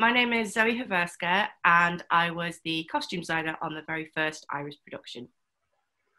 My name is Zoe Haverska, and I was the costume designer on the very first Iris production.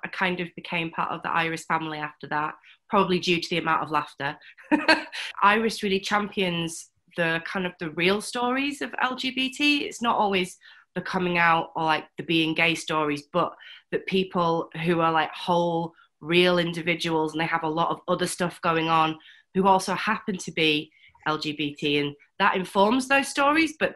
I kind of became part of the Iris family after that, probably due to the amount of laughter. Iris really champions the kind of the real stories of LGBT. It's not always the coming out or like the being gay stories, but that people who are like whole, real individuals and they have a lot of other stuff going on who also happen to be LGBT. And that informs those stories, but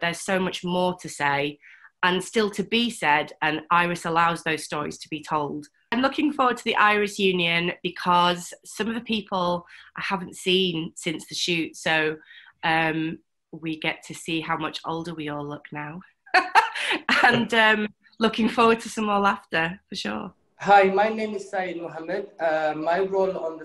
there's so much more to say and still to be said. And Iris allows those stories to be told. I'm looking forward to the Iris Union because some of the people I haven't seen since the shoot. So um, we get to see how much older we all look now. and um, looking forward to some more laughter for sure. Hi, my name is Saeed Mohammed. Uh, my role on the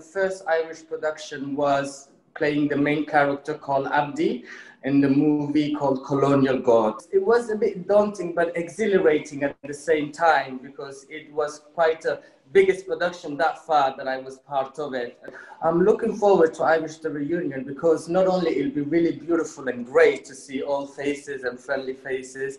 first Iris production was playing the main character called Abdi in the movie called Colonial God. It was a bit daunting but exhilarating at the same time because it was quite a biggest production that far that I was part of it. I'm looking forward to Iris the Reunion because not only it'll be really beautiful and great to see all faces and friendly faces,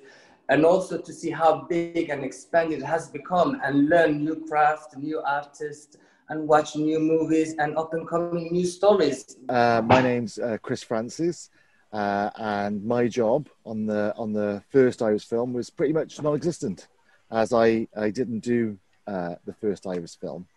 and also to see how big and expanded it has become and learn new craft, new artists, and watch new movies and up and coming new stories. Uh, my name's uh, Chris Francis. Uh, and my job on the on the first Iris film was pretty much non-existent, as I I didn't do uh, the first Iris film.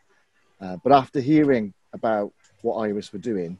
Uh, but after hearing about what Iris were doing,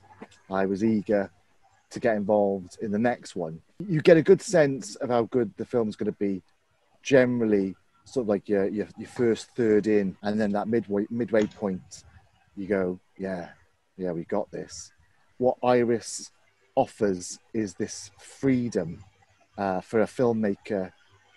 I was eager to get involved in the next one. You get a good sense of how good the film's going to be. Generally, sort of like your, your your first third in, and then that midway midway point, you go, yeah, yeah, we got this. What Iris offers is this freedom uh, for a filmmaker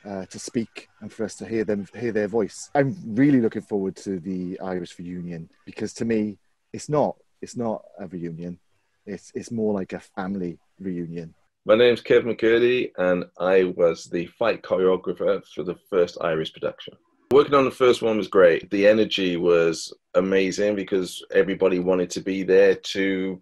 uh, to speak and for us to hear them hear their voice. I'm really looking forward to the Iris reunion because to me, it's not it's not a reunion. It's it's more like a family reunion. My name's Kev McCurdy, and I was the fight choreographer for the first Iris production. Working on the first one was great. The energy was amazing because everybody wanted to be there to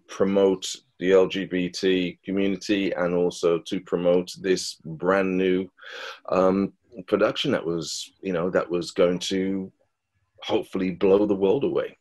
promote the LGBT community and also to promote this brand new um, production that was, you know, that was going to hopefully blow the world away.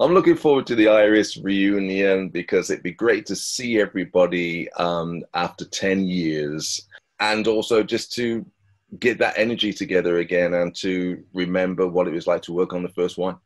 I'm looking forward to the Iris reunion because it'd be great to see everybody um, after 10 years and also just to get that energy together again and to remember what it was like to work on the first one.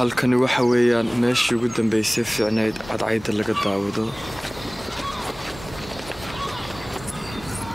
Halkani waxa weeyaan meeshii ugu dambaysay fiicnayd cadcayda laga daawado.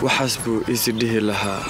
Waxaas buu isi dhihi lahaa.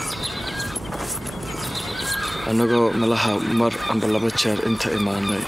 Annagoo malaha mar amba laba jeer inta imaanay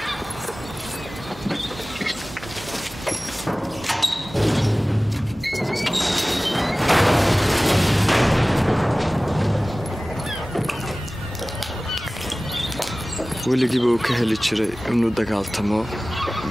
weligiiba uu ka heli jiray inuu dagaaltamo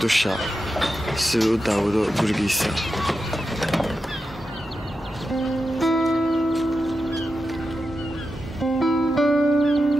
dusha siduu u daawado gurigiisa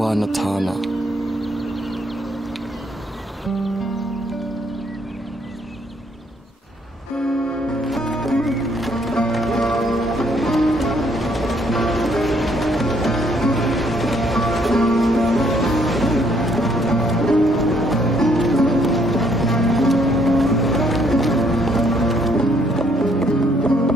waana taana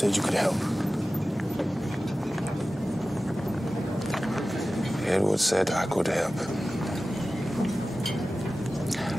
said you could help. Edward said I could help.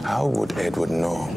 How would Edward know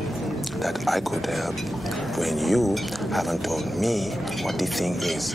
that I could help when you haven't told me what the thing is?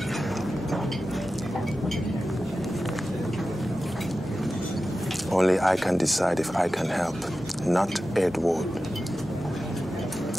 Only I can decide if I can help, not Edward.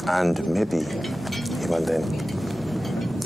And maybe even then,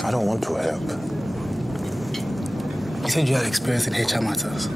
I don't want to help. You said you had experience in HR matters.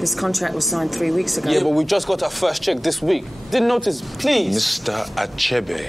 This contract was signed three weeks ago. Yeah, but we just got our first check this week. Didn't notice, please. Mr. Achebe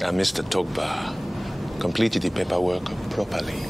and Mr. Togba completed the paperwork properly.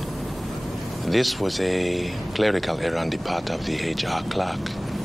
This was a clerical error on the part of the HR clerk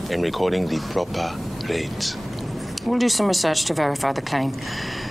in recording the proper We'll do some research to verify the claim.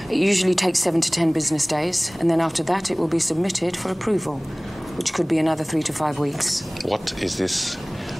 It usually takes seven to ten business days, and then after that, it will be submitted for approval, which could be another three to five weeks. What is this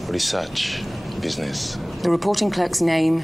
research business? The reporting clerk's name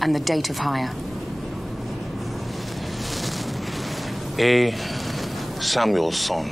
and the date of hire. A. Samuelson.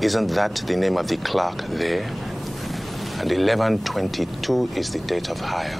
Isn't that the name of the clerk there? And 1122 is the date of hire.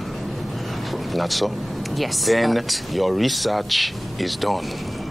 Not so? Yes. Then but- your research is done.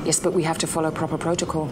Yes, but we have to follow proper protocol.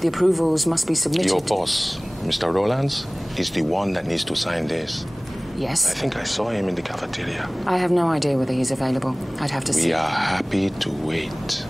The approvals must be submitted. Your boss, Mr. Rowlands, is the one that needs to sign this. Yes. I think I saw him in the cafeteria. I have no idea whether he's available. I'd have to see. We are happy to wait.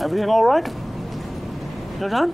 Everything all right? You're done?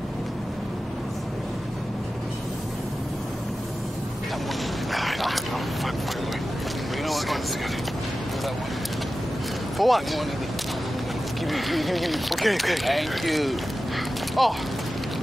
For what? Give me, give me, give me. Okay, okay. Thank you. Oh,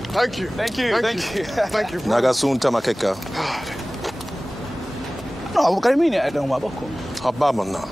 thank you. Thank you, thank you. thank you. bro. Nagasunta makeka. No, what do you mean I don't want to Hababa na.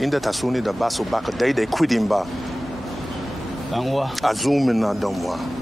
Inda tasuni da baso baka dai dai kwidin ba. Azumi na damwa.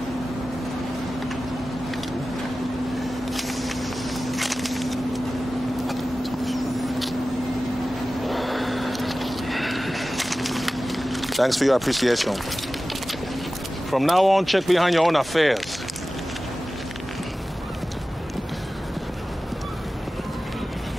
Thanks for your appreciation. From now on, check behind your own affairs.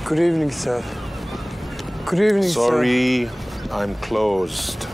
Good evening, sir. Good evening, sir. Sorry, I'm closed.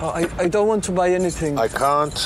Uh, I, I don't want to buy anything. I can't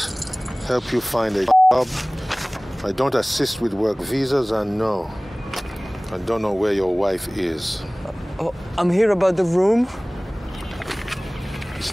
help you find a job. I don't assist with work visas, and no, I don't know where your wife is. Oh, I'm here about the room.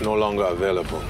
No longer available.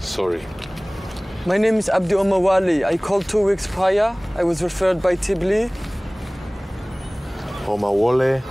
Sorry. My name is Abdi Omawale. I called two weeks prior. I was referred by Tibli. Omawale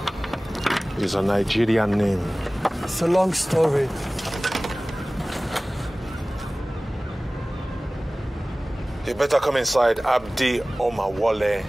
is a Nigerian name. It's a long story. You better come inside, Abdi Omawale.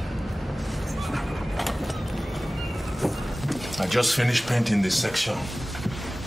I just finished painting this section,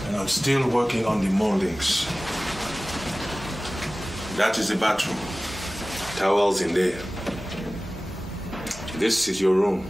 and I'm still working on the moldings. That is the bathroom. Towels in there. This is your room.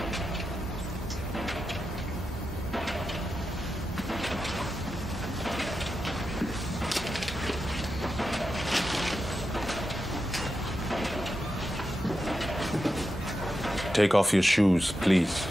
Take off your shoes, please.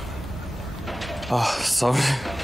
Oh, sorry.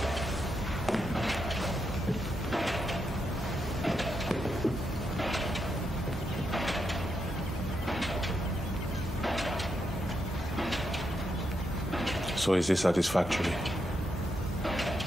So is this satisfactory?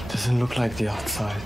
Doesn't look like the outside.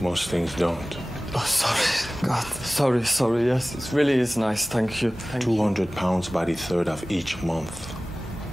Most things don't. Oh, sorry. God, sorry, sorry. Yes, it really is nice. Thank you. Thank you. 200 pounds by the third of each month.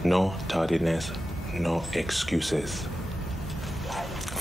No tardiness, no excuses.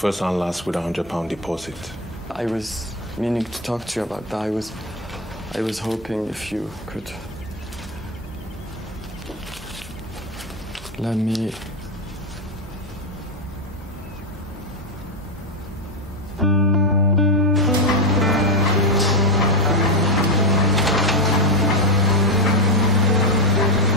First and last with a 100 pound deposit. I was meaning to talk to you about that. I was, I was hoping if you could let me.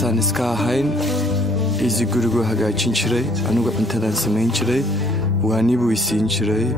Saasaan iska ahayn iisi guriguu hagaajin jiray anugu cuntadaan samayn jiray waani buu isiin jiray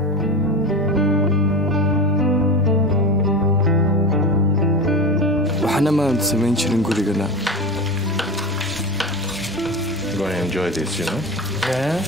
waxna maan samayn jirin gurigana You're going to enjoy this, you know? Yeah.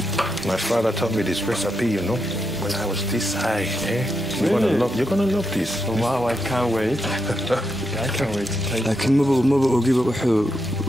My father taught me this recipe, you know, when I was this high. Eh? You're gonna love. You're gonna love this. Wow, I can't wait. I can't wait to taste. laakiin maba maba ogiba wuxuu ma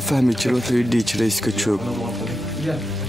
fahmi jiro wuxuu ii dhihi jiray iska joog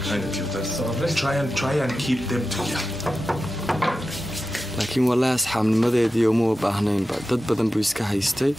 Thank you. That's all. Let's try and try and keep them together. laakiin walaahi asxaabnimadeedii uma baahnaynba dad badan buu iska haystay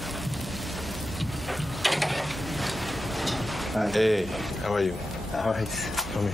Hey, how are you? All right.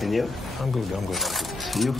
And you? I'm good. I'm good. You?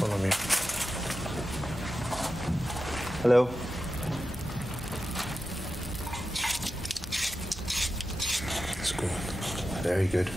Follow me. Hello. It's good. Very good.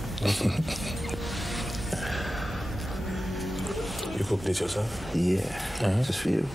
You cooked this yourself? Yeah. Uh-huh. Just for you.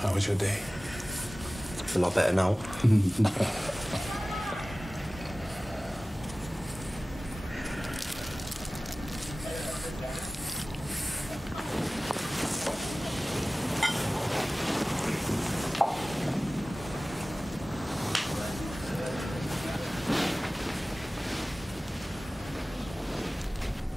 How was your day? It's a lot better now.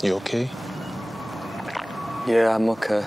You okay? Yeah, I'm okay.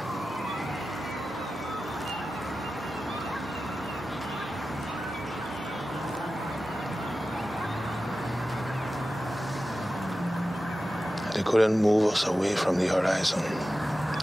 They couldn't move us away from the horizon.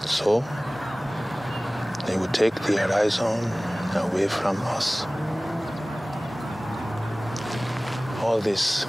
So, they would take the horizon away from us. All this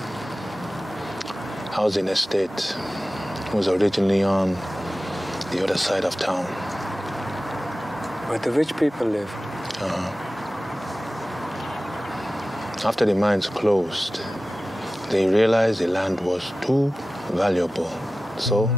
housing estate was originally on the other side of town. Where the rich people live. Uh-huh. After the mines closed, they realized the land was too valuable. So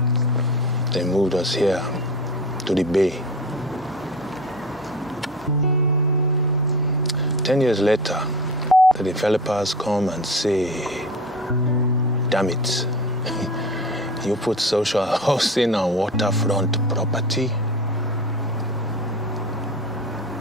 they moved us here to the bay. Ten years later, the developers come and say, damn it, you put social housing on waterfront property.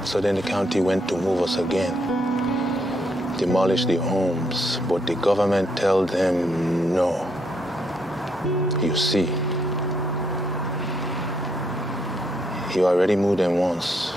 So then the county went to move us again, demolish the homes, but the government tell them no. You see, you already moved them once.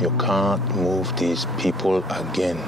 You can't move these people again.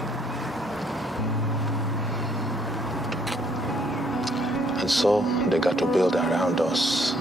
And so they got to build around us.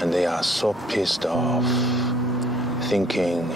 And they are so pissed off, thinking,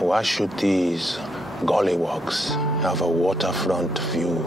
why should these gollywogs have a waterfront view?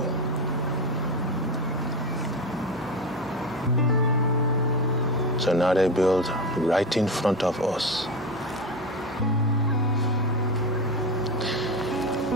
So now they build right in front of us.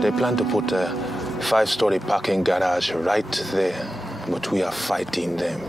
They plan to put a five story parking garage right there, but we are fighting them.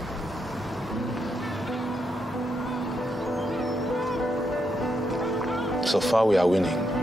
So far, we are winning.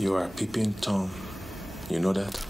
You are a peeping Tom. You know that?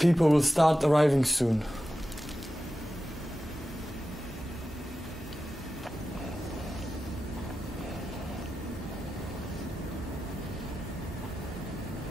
People will start arriving soon.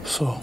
So,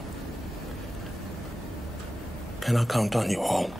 can I count on you home?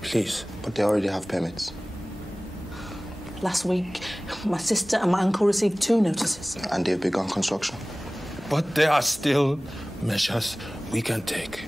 Please. But they already have permits. Last week, my sister and my uncle received two notices. And they've begun construction. But there are still measures we can take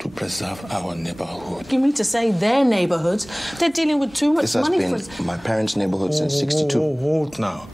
to preserve our neighborhood. You mean to say their neighborhoods? They're dealing with too much This has been for. my parents' neighborhood since Oh, 62. oh, hold now.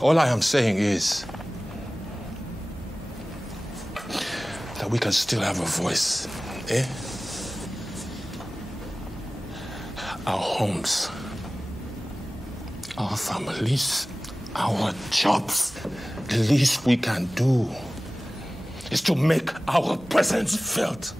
All I am saying is that we can still have a voice, eh? Our homes, our families, our jobs. The least we can do is to make our presence felt.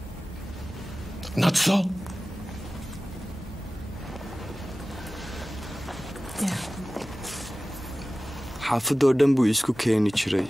Not so? xaafadoo dhan buu isku keeni jiray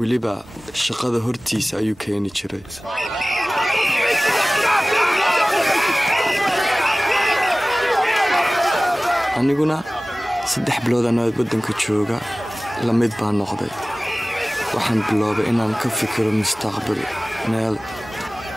weliba shaqada hortiisa ayuu keeni jiray aniguna saddex bilood anoo waddanka jooga la mid baa noqday waxaan biloobay inaan ka fikiro mustaqbal meel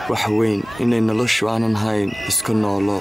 wax weyn inay noloshu aanan hayn iska noolo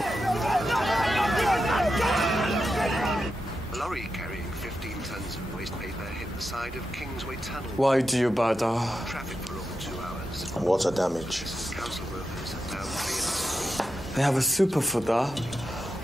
A lorry carrying 15 tons of waste paper hit the side of Kingsway Tunnel. Why do you bother? Traffic for over two hours. Water damage. Council workers have now cleared They have a super for that.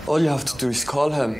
All you have to do is call him.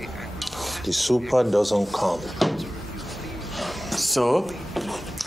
The super doesn't come. So?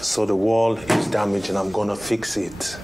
So the wall is damaged and I'm gonna fix it.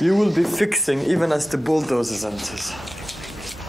You will be fixing even as the bulldozers enters.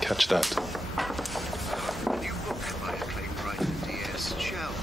Catch that.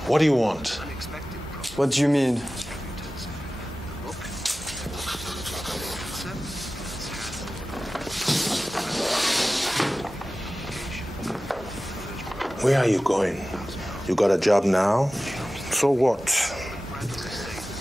What do you want? What do you mean? Where are you going? You got a job now? So what?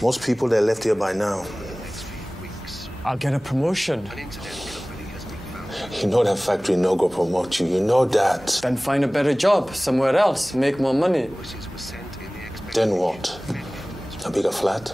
Most people they left here by now. I'll get a promotion. You know that factory no go promote you. You know that. Then find a better job somewhere else. Make more money. Then what? A bigger flat?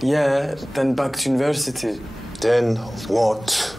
Yeah, then back to university. Then what?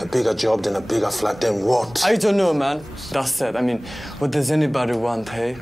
A bigger job, then a bigger flat, then what? I don't know, man. That's it. I mean, what does anybody want, hey?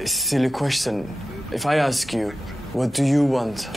It's a silly question. If I ask you, what do you want?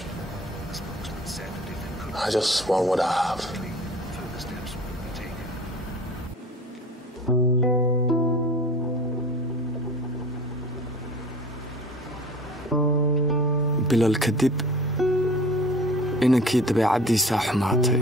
I just want what I have. bilal kadib inankii dabeecaddiisaa xumaatay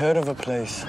heard of a place.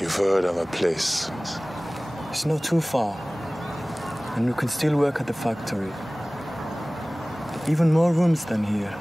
You've heard of a place. It's not too far. And you can still work at the factory. Even more rooms than here.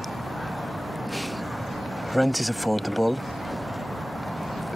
Rent is affordable.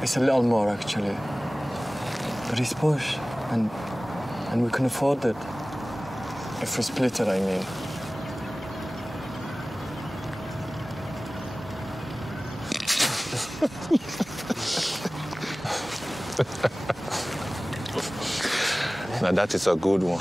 It's a little more actually. But it's posh and and we can afford it. If we split it, I mean. now that is a good one.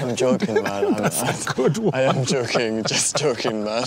I'm joking, man. I'm, That's a I- good one. I am joking. Just joking, man.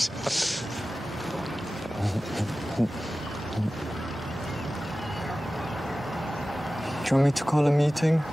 Do you want me to call a meeting?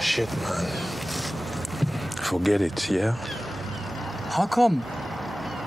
Shit, man. Forget it, yeah? How come?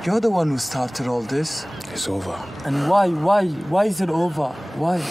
You're the one who started all this. It's over. And why? Why? Why is it over? Why?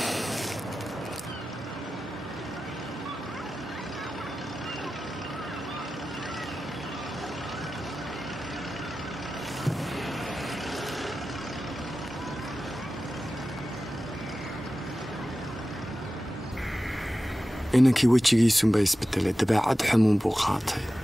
inankii wejigiisunbaa isbedelay dabeecad xamuun buu qaatay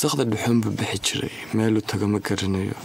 saqda dhuxuun buu bixi jiray meeluu tago ma garanayo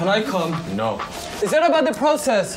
Can I come? No. Is that about the process?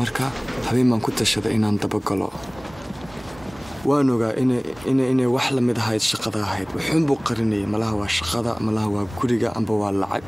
marka habeen baan ku tashaday inaan dabagalo waan ogaa inay wax la mid ahayd shaqada ahayd wuxuun buu qarinayay malaha waa shaqada malaha waa guriga amba waa lacag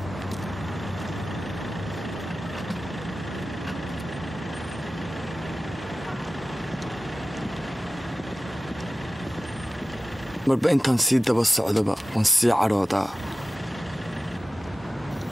marba intaan sii daba socdaba waan sii cadhoodaa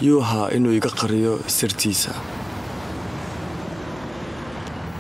yuu ahaa inuu iga qariyo sirtiisa.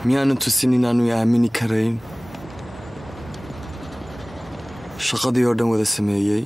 Miyaanan tusin inaanu aamini karayn. Shaqadii oo dhan wada sameeyey.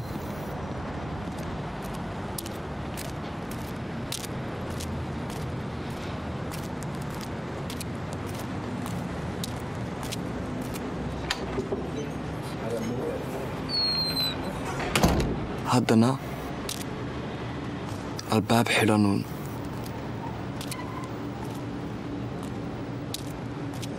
Haddana albaab xidhanuun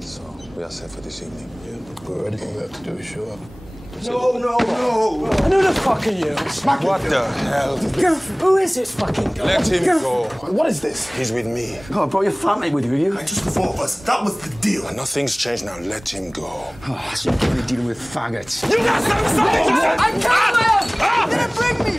So, we are set for this evening. Good. Anything we have to do is show up. No, no, no. Who the fuck are you? Smack What the hell? Who is this fucking guy? Let him go. What is this? He's with me. Oh, I brought your family with you, you? Just the four of us. That was the deal. But nothing's changed now. Let him go. Oh, so you're only dealing with faggots. You got some soldiers! Oh, I killed him! He didn't bring me!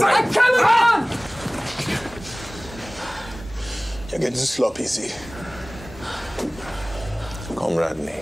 I killed him! You're getting sloppy, see? Comrade me.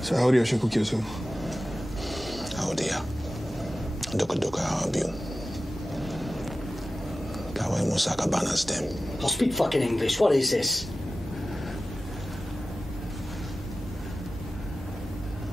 So how do you cook yourself? How do you dear. Duka duka habium. Kawai musaka banas them. I'll speak fucking English. What is this?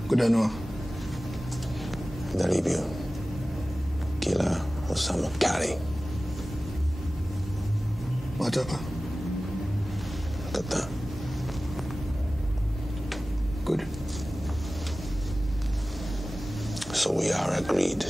Good know. Dalibio. Kila Osama Kari. What up? Kata. Good. So we are agreed.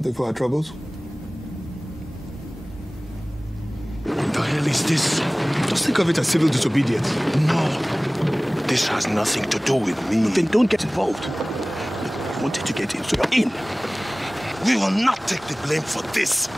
Something for our troubles? What the hell is this? Just think of it as civil disobedience. No. This has nothing to do with me. Then don't get involved. You wanted to get in, so you're in. We will not take the blame for this.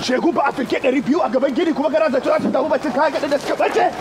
Shegu ba a firke ɗari biyu a gaban gini kuma kana zato ta damu bacin kayan gaɗin da suka bace?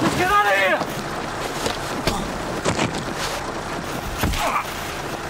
Let's get out of here!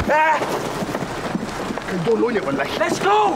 Kai dolo ne wallahi. Let's go!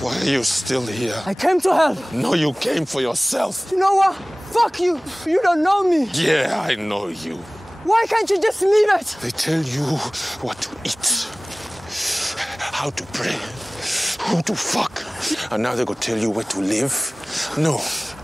Why are you still here? I came to help. No, you came for yourself. You know what? Fuck you. You don't know me. Yeah, I know you. Why can't you just leave it? They tell you what to eat, how to pray, who to fuck, and now they go tell you where to live. No,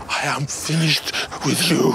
I am finished with you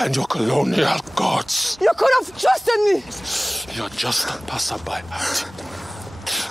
and your colonial gods. You could have trusted me. You're just a passerby.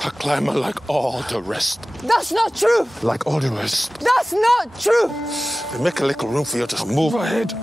A climber like all the rest. That's not true. Like all the rest. That's not true. They make a little room for you to move ahead.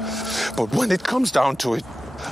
But when it comes down to it,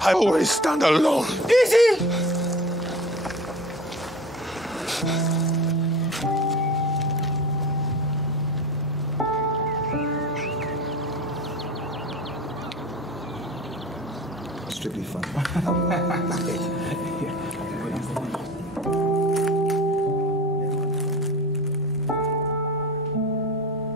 I always stand alone. Easy.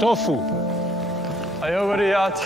Tofu. أيوه بريات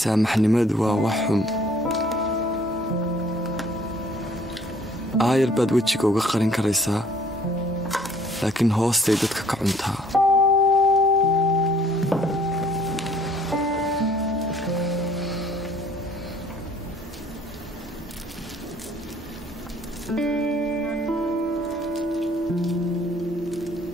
saamaxnimadu waa wax xun aayar baad wejiga uga qarin karaysaa laakiin hoostay dadka ka cuntaa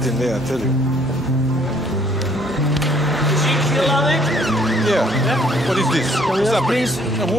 It in there, I tell you. Ezekiel, are they? Yeah. What is this? What's up, please?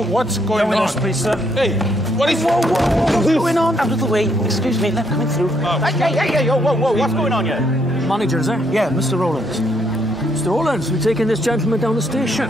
What's going Go with on? us, please, sir. Hey, what is Whoa, whoa, What's this? going on? Out of the way. Excuse me, let coming through. hey, hey, hey, hey, whoa, whoa, what's going on here? Managers, eh? Yeah, Mr. Rowlands. Mr. Rowlands, we're taking this gentleman down the station.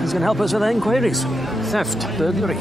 He's going to help us with our inquiries. Theft, burglary.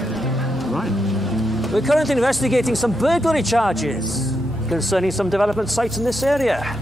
Right. We're currently investigating some burglary charges concerning some development sites in this area.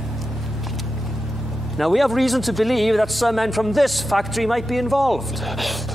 Now, we have reason to believe that some men from this factory might be involved.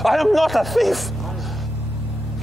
I am not a thief.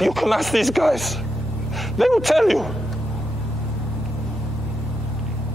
You can ask these guys. They will tell you.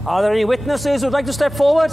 Are there any witnesses who'd like to step forward?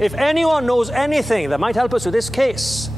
If anyone knows anything that might help us with this case,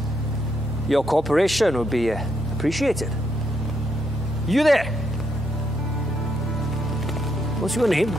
your cooperation would be appreciated. You there? What's your name?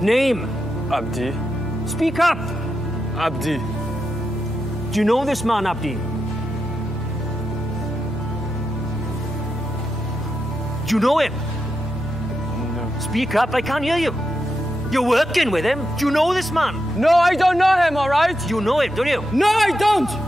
Name? Abdi. Speak up. Abdi. Do you know this man, Abdi? Do you know him? No. Speak up, I can't hear you. You're working with him. Do you know this man? No, I don't know him, all right? You know him, don't you? No, I don't.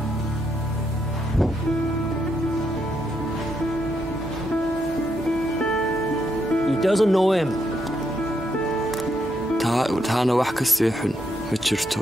Taa taana wax ka sii xun ma jirto.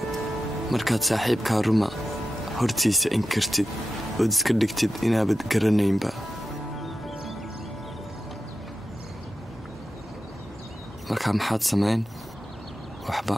Markaad saaxiibkaa ruma hortiisa inkartid ood iska dhigtid inaabad garanaynba. Markaa maxaad samayn waxba.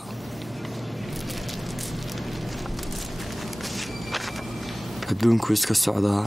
Adduunku iska socdaa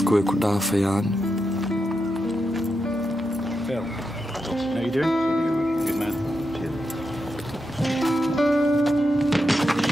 dadku way ku dhaafayaan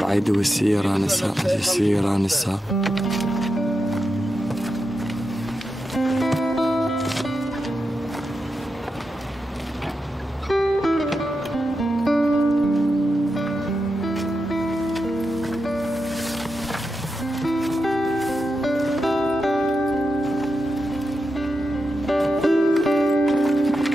bacayda way sii yaraanaysaa way sii yaraanaysaa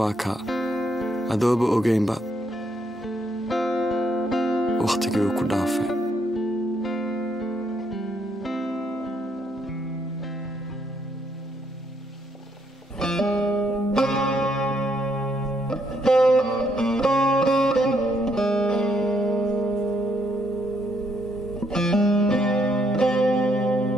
waa ka adooba ogaynba wakhtigii uu ku